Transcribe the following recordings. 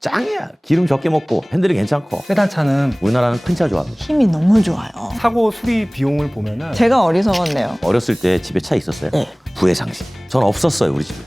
짱이야. 기름 적게 먹고 핸들이 괜찮고. 세단 차는 우리나라는 큰 차 좋아합니다. 힘이 너무 좋아요. 사고 수리 비용을 보면은 제가 어리석었네요. 어렸을 때 집에 차 있었어요? 네. 부의 상식. 전 없었어요 우리 집에.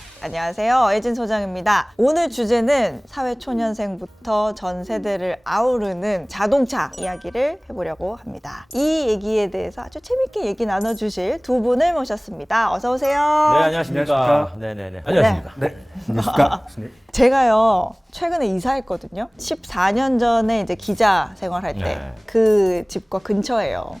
안녕하세요. 애진 소장입니다. 오늘 주제는 사회초년생부터 전 세대를 아우르는 자동차 이야기를 해보려고 합니다. 이 얘기에 대해서 아주 재밌게 얘기 나눠주실 두 분을 모셨습니다. 어서 오세요. 네 안녕하십니까. 안녕하십니까. 네네네. 안녕하십니까. 네. 안녕하십니까. 제가요 최근에 이사했거든요. 14년 전에 이제 기자 생활할 때 네. 그 집과 근처예요.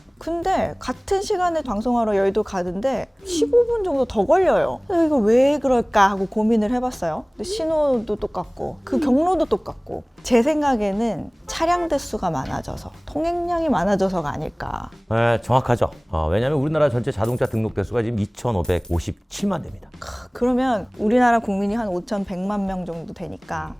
근데 같은 시간에 방송하러 여의도 가는데 15분 정도 더 걸려요. 그래서 이거 왜 그럴까 하고 고민을 해봤어요. 근데 신호도 똑같고 그 경로도 똑같고 제 생각에는 차량 대수가 많아져서 통행량이 많아져서가 아닐까. 네, 정확하죠. 어, 왜냐하면 우리나라 전체 자동차 등록 대수가 지금 2,557만 대입니다. 그러면 우리나라 국민이 한 5,100만 명 정도 되니까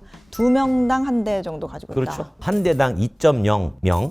두 명당 한 대 정도 가지고 있다. 그렇죠. 한 대당 2.0명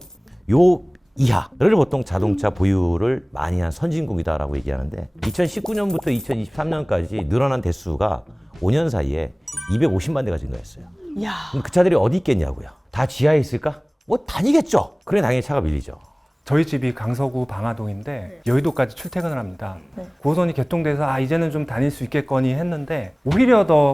요 이하를 보통 자동차 보유를 많이 한 선진국이다라고 얘기하는데 2019년부터 2023년까지 늘어난 대수가 5년 사이에 250만 대가 증가했어요. 야. 그럼 그 차들이 어디 있겠냐고요? 다 지하에 있을까? 뭐 다니겠죠. 그래 당연히 차가 밀리죠. 저희 집이 강서구 방화동인데 여의도까지 출퇴근을 합니다. 네. 고선이 개통돼서 아 이제는 좀 다닐 수 있겠거니 했는데 오히려 더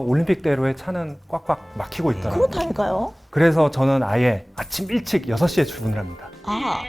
올림픽대로에 차는 꽉꽉 막히고 있더라고요. 그렇다니까요. 그래서 저는 아예 아침 일찍 6시에 출근을 합니다. 아,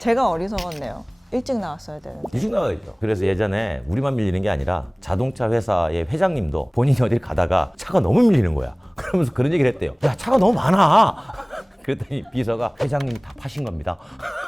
제가 어리석었네요. 일찍 나왔어야 되는데. 일찍 나가야죠. 그래서 예전에 우리만 밀리는 게 아니라 자동차 회사의 회장님도 본인이 어딜 가다가 차가 너무 밀리는 거야. 그러면서 그런 얘기를 했대요. 야, 차가 너무 많아. 그랬더니 비서가 회장님이 다 파신 겁니다.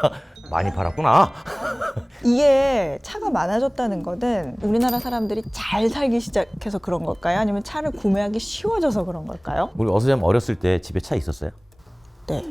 많이 팔았구나. 이게 차가 많아졌다는 거는 우리나라 사람들이 잘 살기 시작해서 그런 걸까요? 아니면 차를 구매하기 쉬워져서 그런 걸까요? 우리 어서좀 어렸을 때 집에 차 있었어요? 네.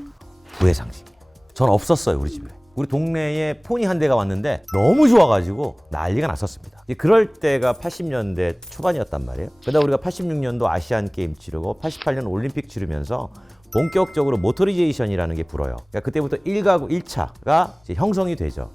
부의 상식이에요. 전 없었어요, 우리 집에. 우리 동네에 폰이 한 대가 왔는데 너무 좋아가지고 난리가 났었습니다. 그럴 때가 80년대 초반이었단 말이에요. 그러다 우리가 86년도 아시안 게임 치르고 88년 올림픽 치르면서 본격적으로 모터리제이션이라는 게 불어요. 그러니까 그때부터 1가구 1차가 형성이 되죠.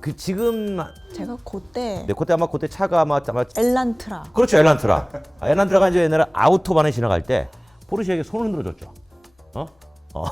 그 지금 제가 그때 네, 그때 아마 그때 차가 아마 아마 엘란트라. 그렇죠 엘란트라. 아, 엘란트라가 이제 옛날에 아우토반에 지나갈 때 포르쉐에게 손을 흔들어 줬죠. 어? 어.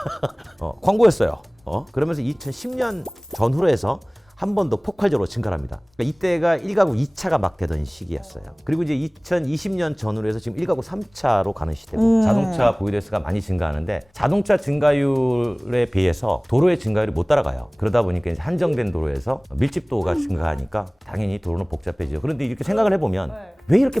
어, 광고였어요. 어? 그러면서 2010년 전후로 해서 한 번 더 폭발적으로 증가합니다. 그러니까 이때가 1가구 2차가 막 되던 시기였어요. 그리고 이제 2020년 전후로 해서 지금 1가구 3차로 가는 시대고 음. 자동차 보유 대수가 많이 증가하는데 자동차 증가율에 비해서 도로의 증가율이 못 따라가요. 그러다 보니까 이제 한정된 도로에서 밀집도가 증가하니까 당연히 도로는 복잡해지죠. 그런데 이렇게 생각을 해보면 왜 이렇게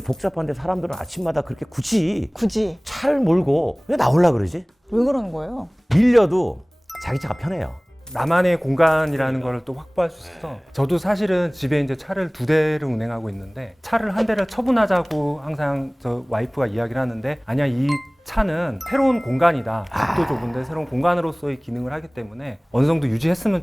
복잡한데 사람들은 아침마다 그렇게 굳이 굳이 차를 몰고 왜 나올라 그러지? 왜 그러는 거예요? 밀려도 자기 차가 편해요. 나만의 공간이라는 걸 또 확보할 수 있어서 저도 사실은 집에 이제 차를 두 대를 운행하고 있는데 차를 한 대를 처분하자고 항상 저 와이프가 이야기를 하는데 아니야 이 차는 새로운 공간이다 집도 좁은데 새로운 공간으로서의 기능을 하기 때문에 어느 정도 유지했으면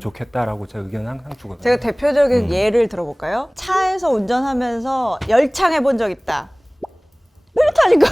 좋겠다라고 제 의견을 항상 주거든요 제가 대표적인 예를 들어볼까요? 차에서 운전하면서 열창 해 본 적 있다. 이렇다니까.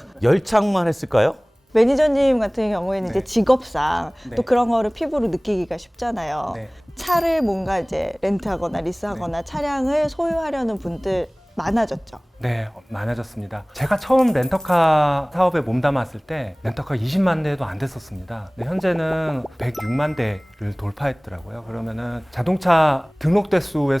열창만 했을까요? 매니저님 같은 경우에는 이제 네. 직업상 네. 또 그런 거를 피부로 느끼기가 쉽잖아요. 네. 차를 뭔가 이제 렌트하거나 리스하거나 차량을 소유하려는 분들 많아졌죠. 네, 많아졌습니다. 제가 처음 렌터카 사업에 몸담았을 때 렌터카 20만 대도 안 됐었습니다. 근데 현재는 106만 대를 돌파했더라고요. 그러면은 자동차 등록 대수의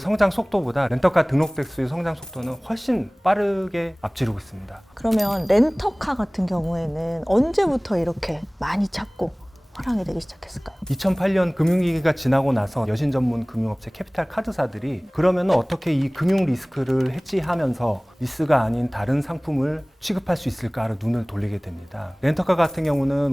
성장 속도보다 렌터카 등록 대수의 성장 속도는 훨씬 빠르게 앞지르고 있습니다. 그러면 렌터카 같은 경우에는 언제부터 이렇게 많이 찾고 화랑이 되기 시작했을까요? 2008년 금융위기가 지나고 나서 여신 전문 금융업체 캐피탈 카드사들이 그러면 어떻게 이 금융 리스크를 해지하면서 리스가 아닌 다른 상품을 취급할 수 있을까를 눈을 돌리게 됩니다. 렌터카 같은 경우는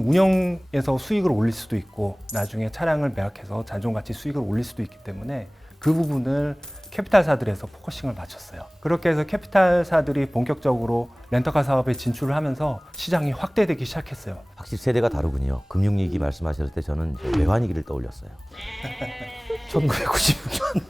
운영에서 수익을 올릴 수도 있고 나중에 차량을 매각해서 잔존 가치 수익을 올릴 수도 있기 때문에 그 부분을 캐피탈사들에서 포커싱을 맞췄어요. 그렇게 해서 캐피탈사들이 본격적으로 렌터카 사업에 진출을 하면서 시장이 확대되기 시작했어요. 확실히 세대가 다르군요. 금융위기 말씀하셨을 때 저는 이제 외환위기를 떠올렸어요. 1996년.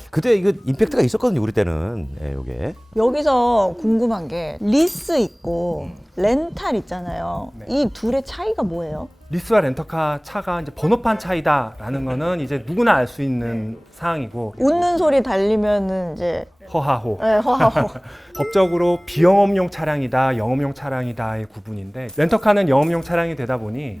그때 이거 임팩트가 있었거든요, 우리 때는. 예, 요게. 여기서 궁금한 게 리스 있고 렌탈 있잖아요. 네. 이 둘의 차이가 뭐예요? 리스와 렌터카 차가 이제 번호판 차이다라는 거는 이제 누구나 알 수 있는 사항이고 웃는 소리 달리면은 이제 허하호. 네, 허하호. 법적으로 비영업용 차량이다, 영업용 차량이다의 구분인데 렌터카는 영업용 차량이 되다 보니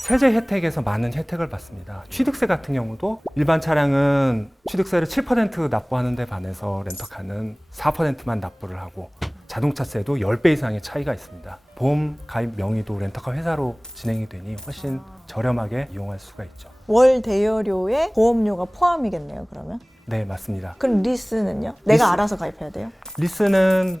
세제 혜택에서 많은 혜택을 받습니다. 취득세 같은 경우도 일반 차량은 취득세를 7% 납부하는 데 반해서 렌터카는 4%만 납부를 하고 자동차세도 10배 이상의 차이가 있습니다. 보험 가입 명의도 렌터카 회사로 진행이 되니 훨씬 저렴하게 이용할 수가 있죠. 월 대여료에 보험료가 포함이겠네요, 그러면. 네, 맞습니다. 그럼 리스는요? 내가 리스- 알아서 가입해야 돼요? 리스는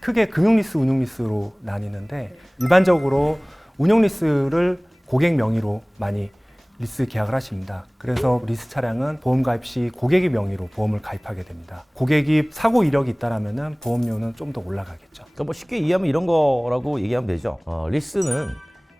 크게 금융 리스, 운용 리스로 나뉘는데 일반적으로 운용 리스를 고객 명의로 많이 리스 계약을 하십니다. 그래서 리스 차량은 보험 가입 시 고객의 명의로 보험을 가입하게 됩니다. 고객이 사고 이력이 있다라면은 보험료는 좀 더 올라가겠죠. 그러니까 뭐 쉽게 이해하면 이런 거라고 얘기하면 되죠. 어, 리스는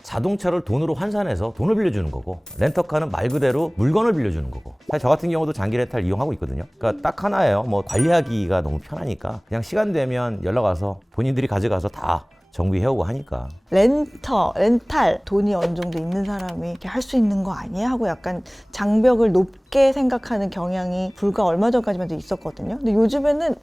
자동차를 돈으로 환산해서 돈을 빌려주는 거고 렌터카는 말 그대로 물건을 빌려주는 거고 사실 저 같은 경우도 장기 렌탈 이용하고 있거든요. 그러니까 딱 하나예요. 뭐 관리하기가 너무 편하니까 그냥 시간 되면 연락 와서 본인들이 가져가서 다 정비해오고 하니까 렌터, 렌탈 돈이 어느 정도 있는 사람이 이렇게 할 수 있는 거 아니야? 하고 약간 장벽을 높게 생각하는 경향이 불과 얼마 전까지만 해도 있었거든요. 근데 요즘에는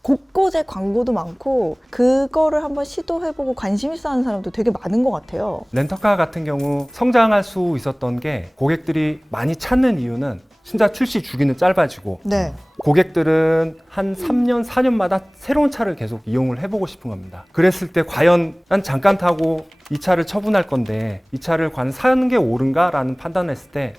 곳곳에 광고도 많고 그거를 한번 시도해보고 관심 있어 하는 사람도 되게 많은 것 같아요. 렌터카 같은 경우 성장할 수 있었던 게 고객들이 많이 찾는 이유는 신차 출시 주기는 짧아지고 네. 고객들은 한 3년, 4년마다 새로운 차를 계속 이용을 해보고 싶은 겁니다. 그랬을 때 과연 난 잠깐 타고 이 차를 처분할 건데 이 차를 과연 사는 게 옳은가 라는 판단했을 때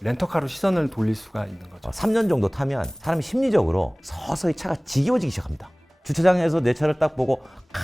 렌터카로 시선을 돌릴 수가 있는 거죠. 어, 3년 정도 타면 사람이 심리적으로 서서히 차가 지겨워지기 시작합니다. 주차장에서 내 차를 딱 보고 아,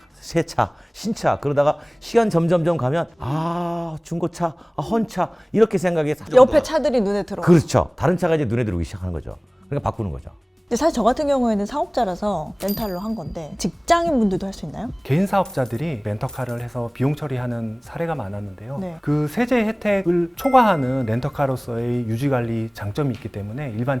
새 차, 신차 그러다가 시간 점점점 가면 아 중고차, 아, 헌차 이렇게 생각이 옆에 차들이 눈에 들어. 그렇죠. 다른 차가 이제 눈에 들어오기 시작하는 거죠. 그러니까 바꾸는 거죠. 근데 사실 저 같은 경우에는 사업자라서 렌탈로 한 건데 직장인 분들도 할 수 있나요? 개인 사업자들이 렌터카를 해서 비용 처리하는 사례가 많았는데요. 네. 그 세제 혜택을 초과하는 렌터카로서의 유지 관리 장점이 있기 때문에 일반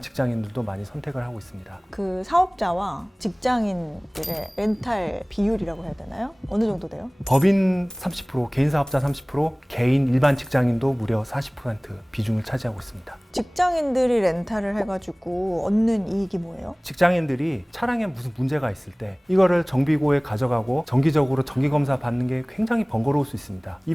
직장인들도 많이 선택을 하고 있습니다. 그 사업자와 직장인들의 렌탈 비율이라고 해야 되나요? 어느 정도 돼요? 법인 30%, 개인 사업자 30%, 개인 일반 직장인도 무려 40% 비중을 차지하고 있습니다. 직장인들이 렌탈을 해가지고 얻는 이익이 뭐예요? 직장인들이 차량에 무슨 문제가 있을 때 이거를 정비고에 가져가고 정기적으로 정기 검사 받는 게 굉장히 번거로울 수 있습니다. 이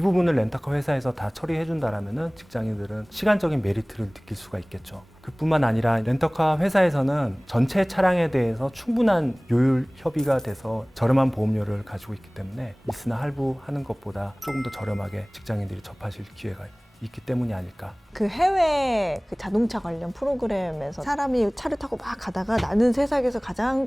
부분을 렌터카 회사에서 다 처리해 준다라면은 직장인들은 시간적인 메리트를 느낄 수가 있겠죠. 그뿐만 아니라 렌터카 회사에서는 전체 차량에 대해서 충분한 요율 협의가 돼서 저렴한 보험료를 가지고 있기 때문에 리스나 할부하는 것보다 조금 더 저렴하게 직장인들이 접하실 기회가 있기 때문이 아닐까 그 해외 그 자동차 관련 프로그램에서 사람이 차를 타고 막 가다가 나는 세상에서 가장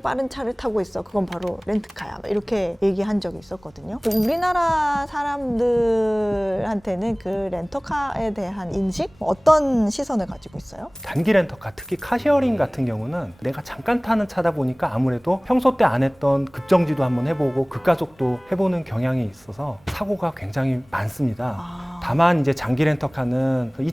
빠른 차를 타고 있어. 그건 바로 렌트카야. 막 이렇게 얘기한 적이 있었거든요. 우리나라 사람들한테는 그 렌터카에 대한 인식 어떤 시선을 가지고 있어요? 단기 렌터카 특히 카시어링 같은 경우는 내가 잠깐 타는 차다 보니까 아무래도 평소 때 안 했던 급정지도 한번 해보고 급가속도 해보는 경향이 있어서 사고가 굉장히 많습니다. 아, 다만 이제 장기 렌터카는 이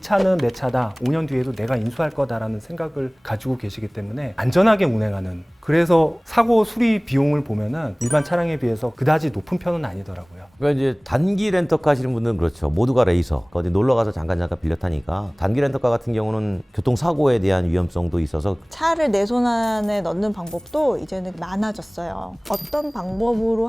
차는 내 차다. 5년 뒤에도 내가 인수할 거다라는 생각을 가지고 계시기 때문에 안전하게 운행하는 그래서 사고 수리 비용을 보면은 일반 차량에 비해서 그다지 높은 편은 아니더라고요. 그러니까 이제 단기 렌터카 하시는 분들은 그렇죠. 모두가 레이서. 어디 놀러 가서 잠깐 잠깐 빌려 타니까 단기 렌터카 같은 경우는 교통 사고에 대한 위험성도 있어서 차를 내 손 안에 넣는 방법도 이제는 많아졌어요. 어떤 방법으로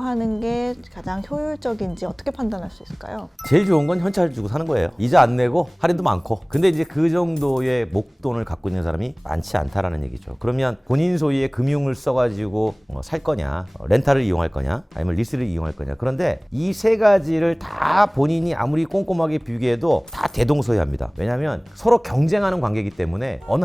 하는 게 가장 효율적인지 어떻게 판단할 수 있을까요? 제일 좋은 건 현찰 주고 사는 거예요. 이자 안 내고 할인도 많고. 근데 이제 그 정도의 목돈을 갖고 있는 사람이 많지 않다라는 얘기죠. 그러면 본인 소유의 금융 을 써가지고 어, 살 거냐, 어, 렌탈을 이용할 거냐, 아니면 리스를 이용할 거냐. 그런데 이 세 가지를 다 본인이 아무리 꼼꼼하게 비교해도 다 대동소이합니다. 왜냐하면 서로 경쟁하는 관계이기 때문에 어느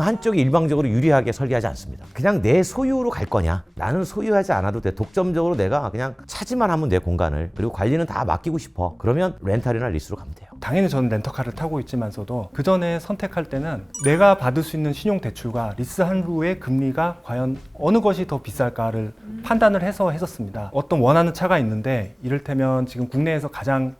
한쪽이 일방적으로 유리하게 설계하지 않습니다. 그냥 내 소유로 갈 거냐, 나는 소유하지 않아도 돼. 독점적으로 내가 그냥 차지만 하면 내 공간을 그리고 관리는 다 맡기고 싶어. 그러면 렌탈이나 리스로 가면 돼요. 당연히 저는 렌터카를 타고 있지만서도 그 전에 선택할 때는 내가 받을 수 있는 신용 대출과 리스 할부의 금리가 과연 어느 것이 더 비쌀까를 판단을 해서 했었습니다. 어떤 원하는 차가 있는데 이를테면 지금 국내에서 가장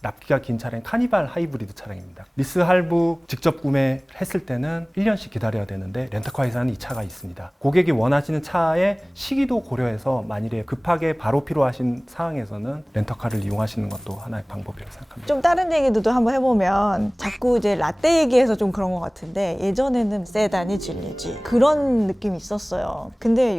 납기가 긴 차량이 카니발 하이브리드 차량입니다. 리스 할부 직접 구매했을 때는 1년씩 기다려야 되는데 렌터카 회사는 이 차가 있습니다. 고객이 원하시는 차의 시기도 고려해서 만일에 급하게 바로 필요하신 상황에서는 렌터카를 이용하시는 것도 하나의 방법이라고 생각합니다. 좀 다른 얘기도 또 한번 해보면 보면 자꾸 이제 라떼 얘기해서 좀 그런 것 같은데 예전에는 세단이 진리지 그런 느낌이 있었어요. 근데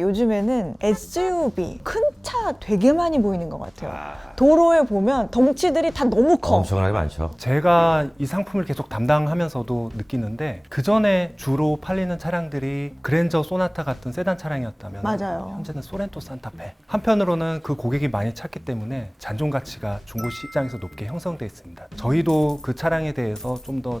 요즘에는 SUV 큰 차 되게 많이 보이는 것 같아요. 도로에 보면 덩치들이 다 너무 커. 엄청나게 많죠. 제가 이 상품을 계속 담당하면서도 느끼는데 그 전에 주로 팔리는 차량들이 그랜저 소나타 같은 세단 차량이었다면 맞아요. 현재는 소렌토 산타페. 한편으로는 그 고객이 많이 찾기 때문에 잔존 가치가 중고 시장에서 높게 형성돼 있습니다. 저희도 그 차량에 대해서 좀 더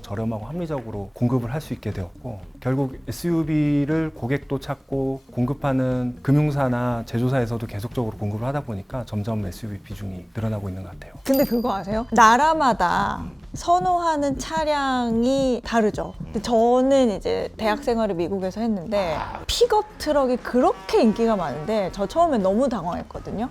저렴하고 합리적으로 공급을 할 수 있게 되었고 결국 SUV를 고객도 찾고 공급하는 금융사나 제조사에서도 계속적으로 공급을 하다 보니까 점점 SUV 비중이 늘어나고 있는 것 같아요. 근데 그거 아세요? 나라마다 선호하는 차량 이 다르죠. 근데 저는 이제 대학 생활을 미국에서 했는데 픽업 트럭이 그렇게 인기가 많은데 저 처음에 너무 당황했거든요.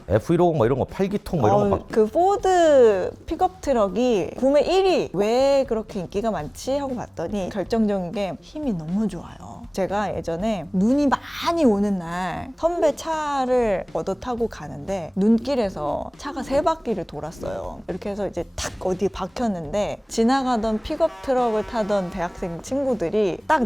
F150 뭐 이런 거 팔기통 뭐 이런 거 어, 막. 그 포드 픽업 트럭이 구매 1위 왜 그렇게 인기가 많지 하고 봤더니 결정적인 게 힘이 너무 좋아요. 제가 예전에 눈이 많이 오는 날 선배 차를 얻어 타고 가는데 눈길에서 차가 세 바퀴를 돌았어요. 이렇게 해서 이제 탁 어디에 박혔는데 지나가던 픽업 트럭을 타던 대학생 친구들이 딱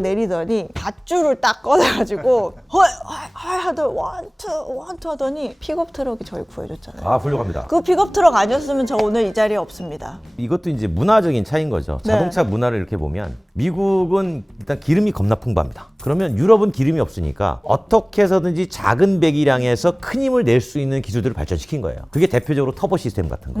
내리더니 밧줄을 딱 꺼내가지고 헐, 헐, 헐 하더 원투 원투 하더니 픽업 트럭이 저희 구해줬잖아요. 아 훌륭합니다. 그 픽업 트럭 아니었으면 저 오늘 이 자리에 없습니다. 이것도 이제 문화적인 차이인 거죠. 네. 자동차 문화를 이렇게 보면 미국은 일단 기름이 겁나 풍부합니다. 그러면 유럽은 기름이 없으니까 어떻게 해서든지 작은 배기량에서 큰 힘을 낼 수 있는 기술들을 발전시킨 거예요. 그게 대표적으로 터보 시스템 같은 거.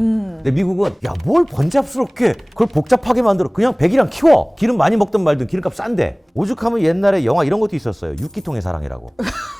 근데 미국은 야 뭘 번잡스럽게 그걸 복잡하게 만들어 그냥 배기량 키워 기름 많이 먹든 말든 기름값 싼데 오죽하면 옛날에 영화 이런 것도 있었어요. 육기통의 사랑이라고.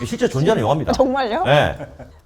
실제 존재하는 영화입니다. 정말요? 네.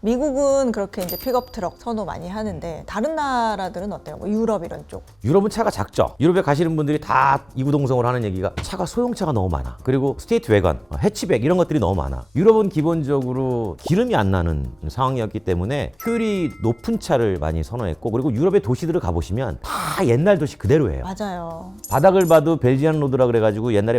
미국은 그렇게 이제 픽업 트럭 선호 많이 하는데 다른 나라들은 어때요? 뭐 유럽 이런 쪽. 유럽은 차가 작죠. 유럽에 가시는 분들이 다 이구동성으로 하는 얘기가 차가 소형차가 너무 많아. 그리고 스테이트 웨건, 어, 해치백 이런 것들이 너무 많아. 유럽은 기본적으로 기름이 안 나는 상황이었기 때문에 효율이 높은 차를 많이 선호했고 그리고 유럽의 도시들을 가보시면 다 옛날 도시 그대로예요. 맞아요. 바닥을 봐도 벨지안 로드라 그래가지고 옛날에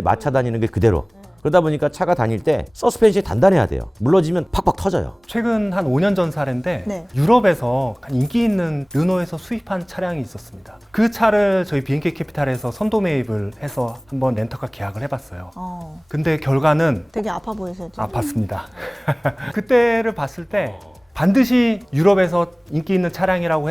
마차 다니는 게 그대로. 그러다 보니까 차가 다닐 때 서스펜션이 단단해야 돼요. 물러지면 팍팍 터져요. 최근 한 5년 전 사례인데 네. 유럽에서 인기 있는 르노에서 수입한 차량이 있었습니다. 그 차를 저희 BNK 캐피탈에서 선도 매입을 해서 한번 렌터카 계약을 해봤어요. 어, 근데 결과는 되게 아파 보이세요. 아팠습니다. 그때를 봤을 때 반드시 유럽에서 인기 있는 차량이라고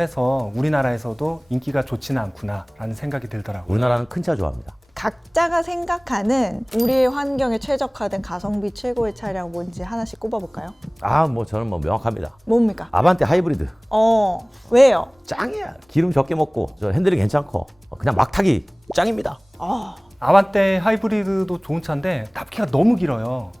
해서 우리나라에서도 인기가 좋지는 않구나라는 생각이 들더라고요. 우리나라는 큰 차 좋아합니다. 각자가 생각하는 우리의 환경에 최적화된 가성비 최고의 차량 뭔지 하나씩 꼽아볼까요? 아, 뭐 저는 뭐 명확합니다. 뭡니까? 아반떼 하이브리드. 어, 왜요? 짱이야. 기름 적게 먹고 저 핸들이 괜찮고 그냥 막 타기 짱입니다. 어, 아반떼 하이브리드도 좋은 차인데 탑키가 너무 길어요.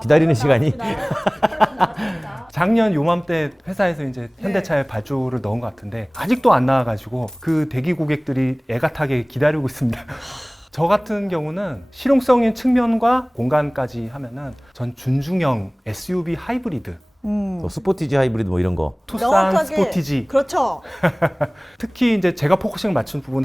기다리는 시간이 작년 요맘때 회사에서 이제 현대차에 발주를 넣은 것 같은데 아직도 안 나와가지고 그 대기 고객들이 애가 타게 기다리고 있습니다. 저 같은 경우는 실용성인 측면과 공간까지 하면은 전 준중형 SUV 하이브리드 음. 뭐 스포티지 하이브리드 뭐 이런 거 투싼 스포티지 그렇죠. 특히 이제 제가 포커싱 맞춘 부분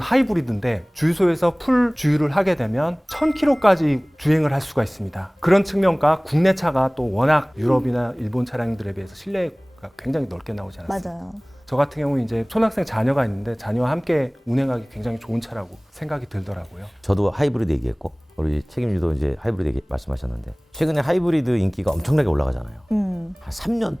하이브리드인데 주유소에서 풀 주유를 하게 되면 1000km까지 주행을 할 수가 있습니다. 그런 측면과 국내 차가 또 워낙 유럽이나 일본 차량들에 비해서 실내가 굉장히 넓게 나오지 않았습니까? 맞아요. 저 같은 경우 이제 초등학생 자녀가 있는데 자녀와 함께 운행하기 굉장히 좋은 차라고 생각이 들더라고요. 저도 하이브리드 얘기했고 우리 책임지도 이제 하이브리드 얘기 말씀하셨는데 최근에 하이브리드 인기가 엄청나게 올라가잖아요. 음. 한 3년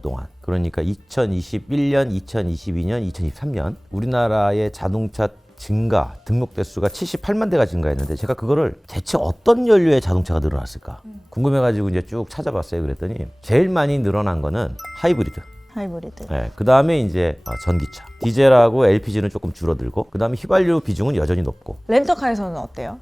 동안 그러니까 2021년, 2022년, 2023년 우리나라의 자동차 증가 등록 대수가 78만 대가 증가했는데 제가 그거를 대체 어떤 연료의 자동차가 늘어났을까 궁금해가지고 이제 쭉 찾아봤어요. 그랬더니 제일 많이 늘어난 거는 하이브리드. 하이브리드. 네, 그 다음에 이제 어, 전기차. 디젤하고 LPG는 조금 줄어들고 그 다음에 휘발유 비중은 여전히 높고 렌터카에서는 어때요?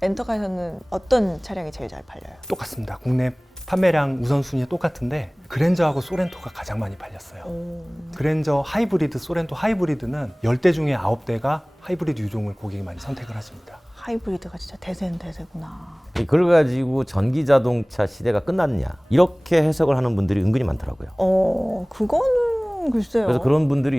렌터카에서는 어떤 차량이 제일 잘 팔려요? 똑같습니다. 국내 판매량 우선순위 똑같은데 그랜저하고 소렌토가 가장 많이 팔렸어요. 오. 그랜저 하이브리드, 소렌토 하이브리드는 10대 중에 9대가 하이브리드 유종을 고객이 많이 선택을 하십니다. 하이브리드가 진짜 대세는 대세구나. 그걸 가지고 전기 자동차 시대가 끝났냐 이렇게 해석을 하는 분들이 은근히 많더라고요. 어, 그거는 글쎄요. 그래서 그런 분들이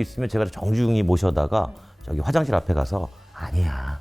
있으면 제가 정중히 모셔다가 저기 화장실 앞에 가서 아니야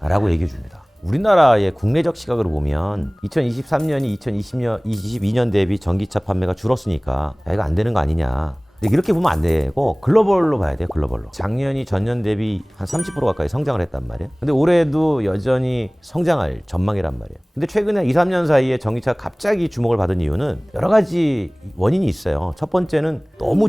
라고 얘기해 줍니다. 우리나라의 국내적 시각으로 보면 2023년이 2020년, 22년 대비 전기차 판매가 줄었으니까 야, 이거 안 되는 거 아니냐. 근데 이렇게 보면 안 되고 글로벌로 봐야 돼요. 글로벌로. 작년이 전년 대비 한 30% 가까이 성장을 했단 말이에요. 근데 올해도 여전히 성장할 전망이란 말이에요. 근데 최근에 2, 3년 사이에 전기차가 갑자기 주목을 받은 이유는 여러 가지 원인이 있어요. 첫 번째는 너무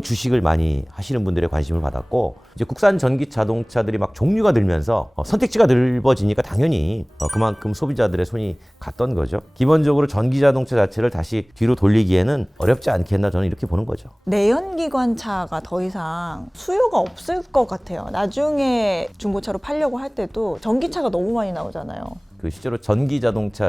주식을 많이 하시는 분들의 관심을 받았고 이제 국산 전기 자동차들이 막 종류가 늘면서 어, 선택지가 넓어지니까 당연히 어, 그만큼 소비자들의 손이 갔던 거죠. 기본적으로 전기 자동차 자체를 다시 뒤로 돌리기에는 어렵지 않겠나 저는 이렇게 보는 거죠. 내연기관 차가 더 이상 수요가 없을 것 같아요. 나중에 중고차로 팔려고 할 때도 전기차가 너무 많이 나오잖아요. 그 실제로 전기 자동차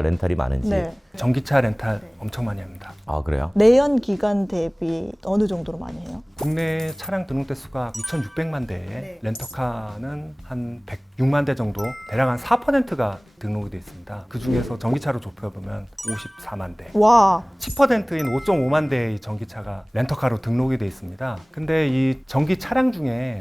렌탈이 많은지. 네. 전기차 렌탈 엄청 많이 합니다. 아 그래요? 내연기관 대비 어느 정도로 많이 해요? 국내 차량 등록 대 수가 2,600만 대에 네. 렌터카는 한 106만 대 정도, 대략 한 4%가 등록이 돼 있습니다. 그 중에서 전기차로 좁혀보면 54만 대. 와, 10%인 5.5만 대의 전기차가 렌터카로 등록이 돼 있습니다. 근데 이 전기 차량 중에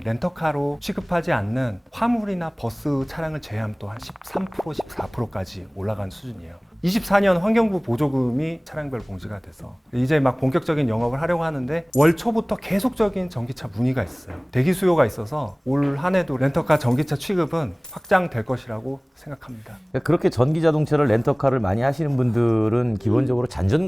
렌터카로 취급하지 않는 화물이나 버스 차량을 제외하면 또 한 13%, 14%까지 올라간 수준이에요. 24년 환경부 보조금이 차량별 공시가 돼서 이제 막 본격적인 영업을 하려고 하는데 월 초부터 계속적인 전기차 문의가 있어요. 대기 수요가 있어서 올 한 해도 렌터카 전기차 취급은 확장될 것이라고 생각합니다. 그러니까 그렇게 전기 자동차를 렌터카를 많이 하시는 분들은 기본적으로 잔존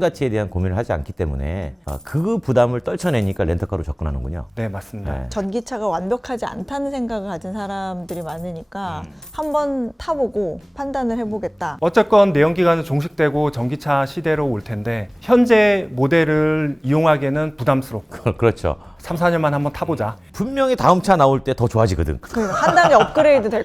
가치에 대한 고민을 하지 않기 때문에 아, 그 부담을 떨쳐내니까 렌터카로 접근하는군요. 네, 맞습니다. 네. 전기차가 완벽하지 않다는 생각을 가진 사람들이 많으니까 음. 한번 타보고 판단을 해보겠다. 어쨌건 내연기관은 종식되고 전기차 시대로 올 텐데 현재 모델을 이용하기에는 부담스럽고 그렇죠. 3, 4년만 한번 타보자. 분명히 다음 차 나올 때 더 좋아지거든. 그 한 단계 업그레이드 될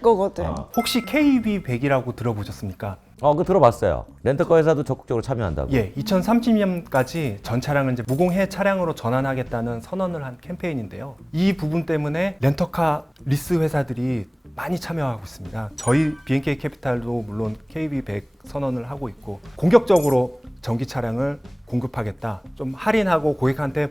거거든. 혹시 KB100이라고 들어보셨습니까? 어, 그 들어봤어요. 렌터카 회사도 적극적으로 참여한다고. 예, 2030년까지 전 차량을 이제 무공해 차량으로 전환하겠다는 선언을 한 캠페인인데요. 이 부분 때문에 렌터카 리스 회사들이 많이 참여하고 있습니다. 저희 BNK 캐피탈도 물론 KB100 선언을 하고 있고 공격적으로 전기 차량을 공급하겠다. 좀 할인하고 고객한테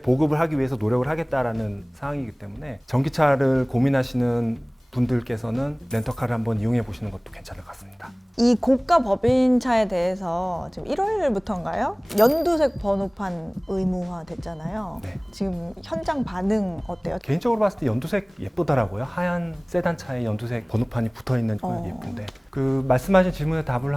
보급을 하기 위해서 노력을 하겠다라는 상황이기 때문에 전기차를 고민하시는 분들께서는 렌터카를 한번 이용해 보시는 것도 괜찮을 것 같습니다. 이 고가 법인차에 대해서 지금 1월부터인가요? 연두색 번호판 의무화 됐잖아요. 네. 지금 현장 반응 어때요? 개인적으로 봤을 때 연두색 예쁘더라고요. 하얀 세단 차에 연두색 번호판이 붙어 있는 건 어. 예쁜데 그 말씀하신 질문에 답을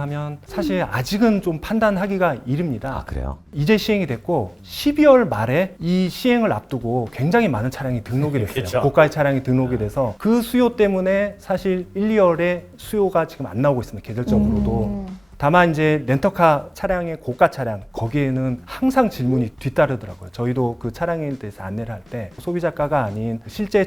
하면 사실 아직은 좀 판단하기가 이릅니다. 아, 그래요? 이제 시행이 됐고 12월 말에 이 시행을 앞두고 굉장히 많은 차량이 등록이 됐어요. 그쵸. 고가의 차량이 등록이 돼서 그 수요 때문에 사실 1, 2월에 수요가 지금 안 나오고 있습니다. 계절 적으로도. 음. 다만 이제 렌터카 차량의 고가 차량 거기에는 항상 질문이 뒤따르더라고요. 저희도 그 차량에 대해서 안내를 할 때 소비자가가 아닌 실제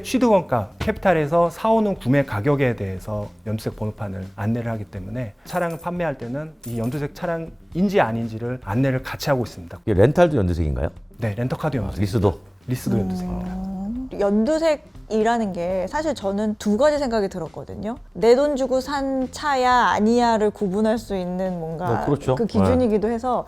취득원가 캐피탈에서 사오는 구매 가격에 대해서 연두색 번호판을 안내를 하기 때문에 차량을 판매할 때는 이 연두색 차량인지 아닌지를 안내를 같이 하고 있습니다. 이게 렌탈도 연두색인가요? 네, 렌터카도 연두색, 리스도. 리스도 연두색입니다. 음, 연두색 이라는 게 사실 저는 두 가지 생각이 들었거든요. 내 돈 주고 산 차야 아니야를 구분할 수 있는 뭔가 어, 그렇죠. 그 기준이기도 해서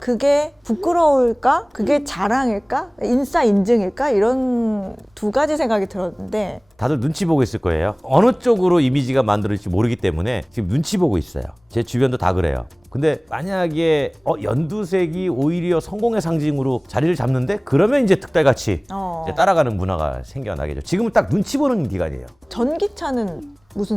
그게 부끄러울까? 그게 자랑일까? 인싸 인증일까? 이런 두 가지 생각이 들었는데 다들 눈치 보고 있을 거예요. 어느 쪽으로 이미지가 만들어질지 모르기 때문에 지금 눈치 보고 있어요. 제 주변도 다 그래요. 근데 만약에 어, 연두색이 오히려 성공의 상징으로 자리를 잡는데 그러면 이제 특달같이 어, 이제 따라가는 문화가 생겨나겠죠. 지금은 딱 눈치 보는 기간이에요. 전기차는 무슨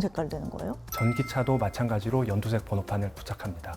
색깔 되는 거예요? 전기차도 마찬가지로 연두색 번호판을 부착합니다.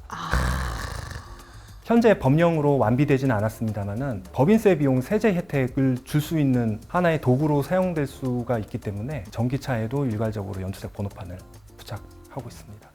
현재 법령으로 완비되지는 않았습니다만은 법인세 비용 세제 혜택을 줄 수 있는 하나의 도구로 사용될 수가 있기 때문에 전기차에도 일괄적으로 연두색 번호판을 부착하고 있습니다.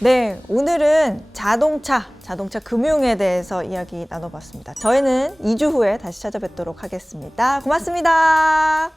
네, 오늘은 자동차, 자동차 금융에 대해서 이야기 나눠봤습니다. 저희는 2주 후에 다시 찾아뵙도록 하겠습니다. 고맙습니다.